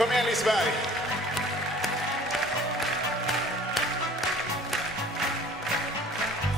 Kom igen Liseberg.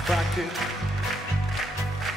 Faktiskt.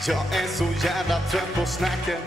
Jag är så jävla trött på snacket.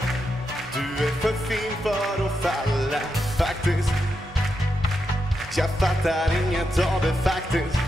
Du är för fin för att falla, faktiskt. Jag fattar inget av det faktiskt.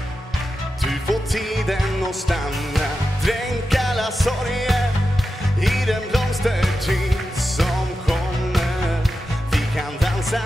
Du får tiden att stanna. Dränk alla sorger i den blomstertid som kommer. Vi kan dansa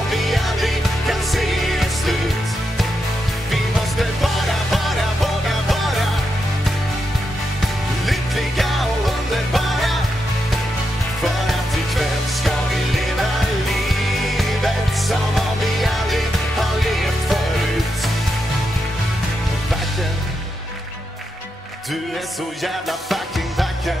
du är så jävla fucking vacker.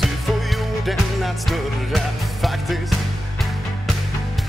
Du får jorden att snurra, faktiskt.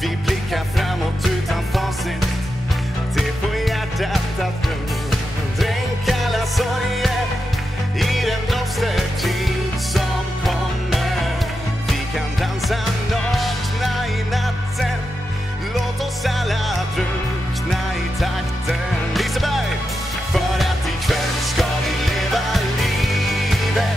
Vi blickar framåt utan facit. Det får hjärtat att blunda. Dränk alla sorger i den blomstertid som kommer. Vi kan dansa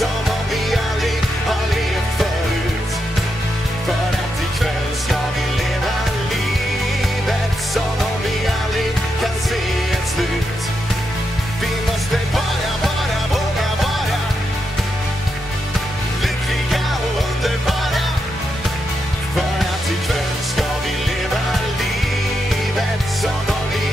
livet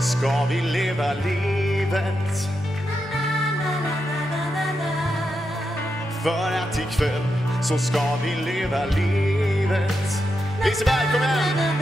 ska vi leva livet? För att ikväll så ska vi leva livet. Liseberg, kom igen!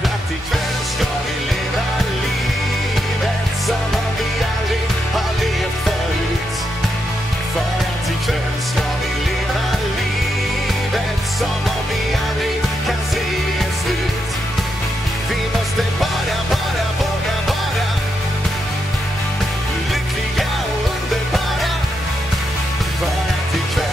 För att ikväll ska vi leva livet som om vi aldrig har levt förut. För att ikväll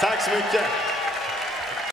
Tack så mycket.